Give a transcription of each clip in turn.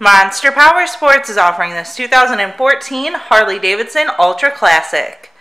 Monster Power Sports is offering this 2014 Harley Davidson Ultra Classic.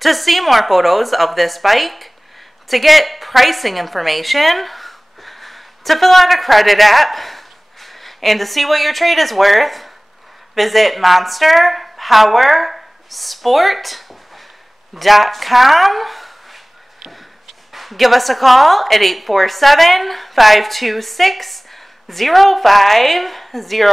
To see more photos of this bike, to get pricing information, to fill out a credit app, and to see what your trade is worth, visit monsterpowersport.com. Give us a call at 847 526 0500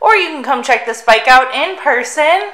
or you can come check this bike out in person.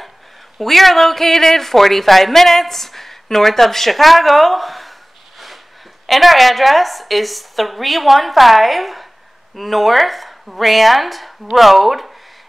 We are located 45 minutes north of Chicago and our address is 315 North Rand Road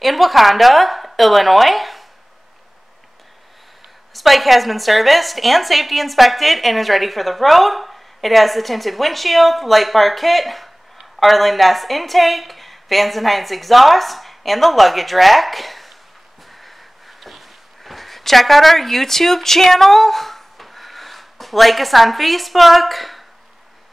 in Wauconda, Illinois. This bike has been serviced and safety inspected and is ready for the road. It has the tinted windshield, light bar kit, Arlen Ness intake, Vance and Hines exhaust, and the luggage rack. Check out our YouTube channel. Like us on Facebook.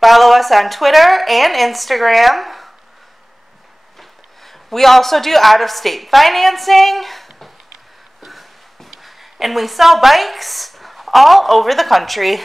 Follow us on Twitter and Instagram. We also do out of state financing. And we sell bikes all over the country.